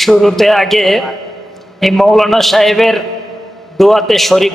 শুরুতে আগে এই মৌলানা সাহেবের দোয়াতে শরিক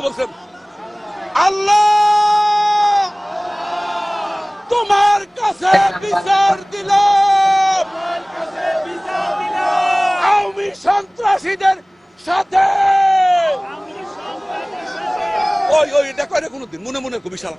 বলছেন আল্লাহ তোমার কাছে বিচার দিলাম আওয়ামী সন্ত্রাসীদের সাথে ওই ওই এটা মনে মনে কবি শালা।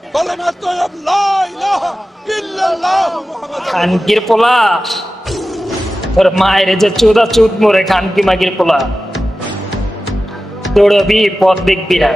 খানকির পোলা। তোর মায়ের যে চুদা চুদ মরে খানকি মাগির পোলা? দৌড়বি, পথ দেখবি না।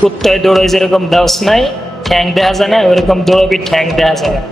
কুত্তায় দৌড়াই যেরকম দাওস নাই, ঠ্যাং দেখা যায় না, ওরকম দৌড়বি, ঠ্যাং দেখা যায় না।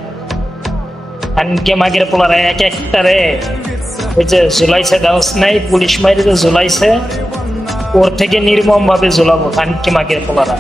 খানকে মাগির পোলারা এক একটা রে। ওই যে জুলাইছে দাওস নাই, পুলিশ মাইরে যে জুলাইছে ওর থেকে নির্মম ভাবে জুলাবো খানকি মাগির পোলারা।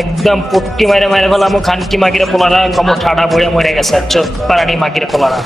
একদম পুটকি মারে মারে ফেলাম, খানকি মাগিরে পোলারা, কম ঠাডা ভরে মরে গেছে, চোখ পারানি মাগের পোলারা।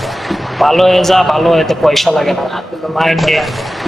ভালো হয়ে যা, ভালো হয়ে তো পয়সা লাগে না। মাইন্ডে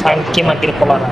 খানকি মাগির পোলারা।